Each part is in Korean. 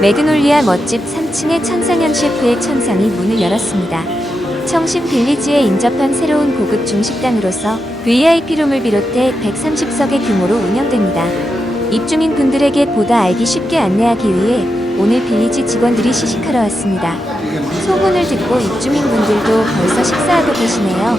매그놀리아 멋집 3층의 천상현 셰프의 천상이 문을 열었습니다. 청신 빌리지에 인접한 새로운 고급 중식당으로서 VIP룸을 비롯해 130석의 규모로 운영됩니다. 입주민 분들에게 보다 알기 쉽게 안내하기 위해 오늘 빌리지 직원들이 시식하러 왔습니다. 소문을 듣고 입주민 분들도 벌써 식사하고 계시네요.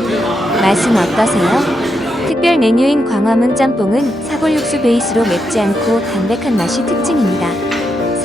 맛은 어떠세요? 특별 메뉴인 광화문 짬뽕은 사골 육수 베이스로 맵지 않고 담백한 맛이 특징입니다.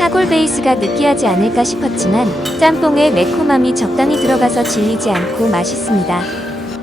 사골 베이스가 느끼하지 않을까 싶었지만 짬뽕에 매콤함이 적당히 들어가서 질리지 않고 맛있습니다.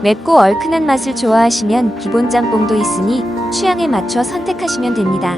맵고 얼큰한 맛을 좋아하시면 기본 짬뽕도 있으니 취향에 맞춰 선택하시면 됩니다.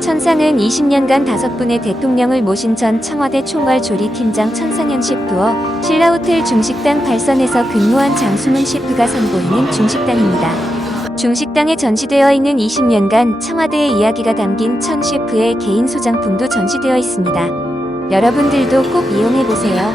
천상은 20년간 다섯 분의 대통령을 모신 전 청와대 총괄조리팀장 천상현 셰프와 신라호텔 중식당 발선에서 근무한 장수문 셰프가 선보이는 중식당입니다. 중식당에 전시되어 있는 20년간 청와대의 이야기가 담긴 천 셰프의 개인 소장품도 전시되어 있습니다. 여러분들도 꼭 이용해 보세요.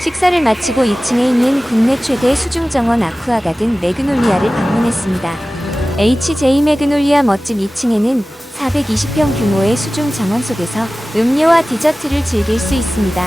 식사를 마치고 2층에 있는 국내 최대 수중 정원 아쿠아가 든 매그놀리아를 방문했습니다. HJ 매그놀리아 멋진 2층에는 420평 규모의 수중 정원 속에서 음료와 디저트를 즐길 수 있습니다.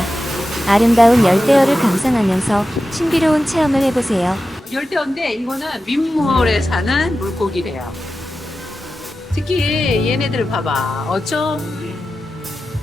아름다운 열대어를 감상하면서 신비로운 체험을 해보세요. 열대어인데 이거는 민물에 사는 물고기래요. 특히 얘네들 봐봐. 어쩜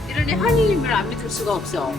이러니 한인임을 안 믿을 수가 없어.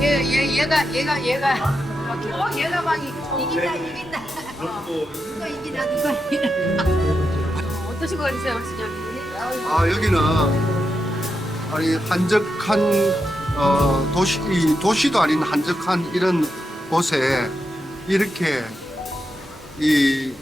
얘, 얘, 얘가 얘가 얘가. 어 얘가 막 이긴다 이긴다. 누가 이기나 누가 이기나 어, 어떠신 것 같으세요 진영님? 아 여기는 아니 한적한 어, 도시 이 도시도 아닌 한적한 이런 곳에 이렇게 이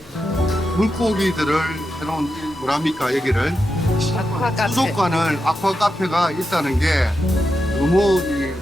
물고기들을 해놓은 이 뭐랍니까 여기를 아쿠아 카페 수족관을 아쿠아 카페가 있다는 게 너무 이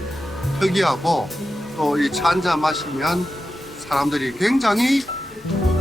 특이하고 또 이 차 한잔 마시면 사람들이 굉장히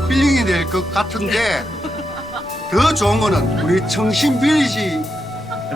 힐링이 될 것 같은데 더 좋은 거는 우리 청신 빌리지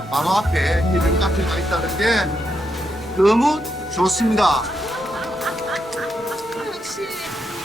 바로 앞에 이런 카페가 있다는 게 너무 좋습니다.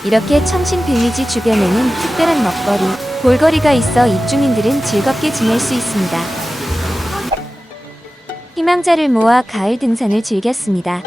이렇게 청신 빌리지 주변에는 특별한 먹거리, 볼거리가 있어 입주민들은 즐겁게 지낼 수 있습니다. 희망자를 모아 가을 등산을 즐겼습니다.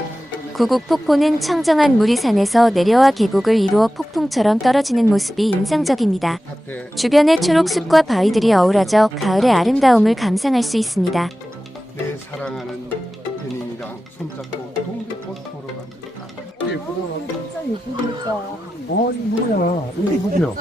구곡 폭포는 청정한 무리산에서 내려와 계곡을 이루어 폭풍처럼 떨어지는 모습이 인상적입니다. 주변의 초록 숲과 바위들이 어우러져 가을의 아름다움을 감상할 수 있습니다. 내 사랑하는 연인이랑 손잡고 동백꽃 보러 갑니다. 예쁘더라고요. 진짜 예쁘니까. 어, 이거야. 이거 이쁘죠?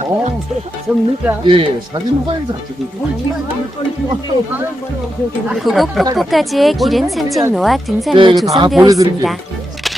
어, 접니까? 예, 사진 모바일도 찍고 구곡 폭포까지의 길은 산책로와 등산로 다 조성되어 있습니다.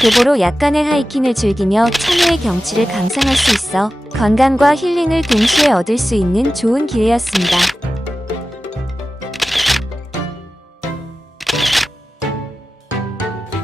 도보로 약간의 하이킹을 즐기며 천혜의 경치를 감상할 수 있어 건강과 힐링을 동시에 얻을 수 있는 좋은 기회였습니다.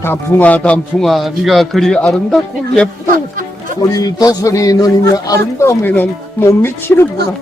단풍아 단풍아 네가 그리 아름답고 예쁘다 우리 도선이 누님의 아름다움에는 못 미치는구나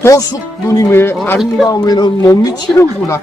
도숙 누님의 아름다움에는 못 미치는구나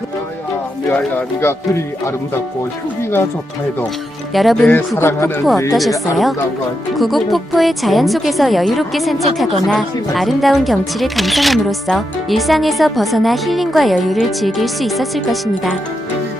야야 네가 그리 아름답고 휴기가 좋다 해도 여러분 내 구곡 사랑하는 폭포 네의 어떠셨어요? 아름다움과 구곡 폭포의 자연 속에서 여유롭게 산책하거나 아름다운 경치를 감상함으로써 일상에서 벗어나 힐링과 여유를 즐길 수 있었을 것입니다.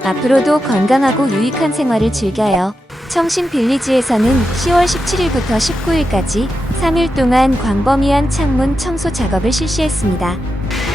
앞으로도 건강하고 유익한 생활을 즐겨요. 청신 빌리지에서는 10월 17일부터 19일까지 3일 동안 광범위한 창문 청소 작업을 실시했습니다.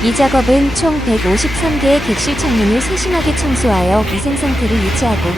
이 작업은 총 153개의 객실 창문을 세심하게 청소하여 위생 상태를 유지하고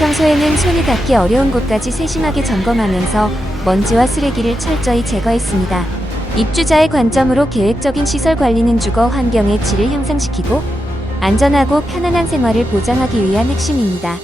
평소에는 손이 닿기 어려운 곳까지 세심하게 점검하면서 먼지와 쓰레기를 철저히 제거했습니다. 입주자의 관점으로 계획적인 시설 관리는 주거 환경의 질을 향상시키고 안전하고 편안한 생활을 보장하기 위한 핵심입니다.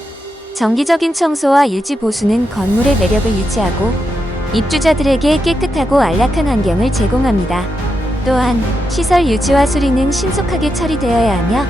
정기적인 청소와 유지 보수는 건물의 매력을 유지하고 입주자들에게 깨끗하고 안락한 환경을 제공합니다. 또한 시설 유지와 수리는 신속하게 처리되어야 하며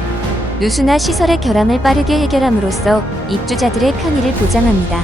누수나 시설의 결함을 빠르게 해결함으로써 입주자들의 편의를 보장합니다.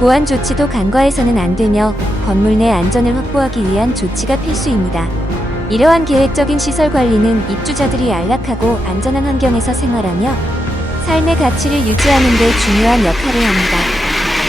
보안 조치도 간과해서는 안 되며 건물 내 안전을 확보하기 위한 조치가 필수입니다. 이러한 계획적인 시설 관리는 입주자들이 안락하고 안전한 환경에서 생활하며 삶의 가치를 유지하는 데 중요한 역할을 합니다.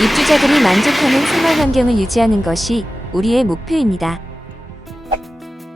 입주자들이 만족하는 생활 환경을 유지하는 것이 우리의 목표입니다.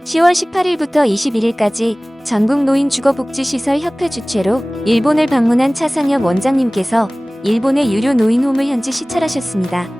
10월 18일부터 21일까지 전국 노인 주거복지시설 협회 주최로 일본을 방문한 차상엽 원장님께서 일본의 유료 노인홈을 현지 시찰하셨습니다.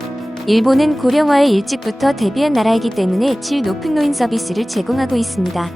일본은 고령화에 일찍부터 대비한 나라이기 때문에 질 높은 노인 서비스를 제공하고 있습니다.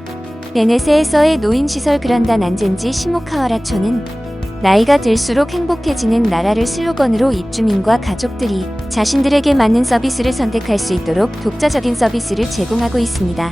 베네세에서의 노인시설 그란다 난젠지 시모카와라초는 나이가 들수록 행복해지는 나라를 슬로건으로 입주민과 가족들이 자신들에게 맞는 서비스를 선택할 수 있도록 독자적인 서비스를 제공하고 있습니다.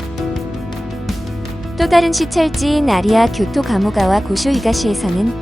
또 다른 시찰지인 아리아 교토 가모가와 고쇼 이가시에서는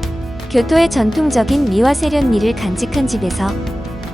교토의 전통적인 미와 세련미를 간직한 집에서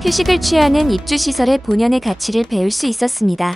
휴식을 취하는 입주시설의 본연의 가치를 배울 수 있었습니다.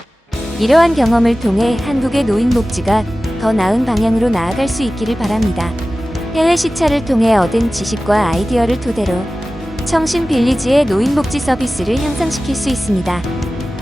이러한 경험을 통해 한국의 노인복지가 더 나은 방향으로 나아갈 수 있기를 바랍니다. 해외 시찰을 통해 얻은 지식과 아이디어를 토대로 청신 빌리지의 노인복지 서비스를 향상시킬 수 있습니다.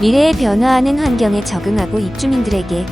미래에 변화하는 환경에 적응하고 입주민들에게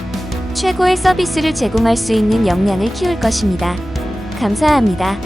최고의 서비스를 제공할 수 있는 역량을 키울 것입니다. 감사합니다.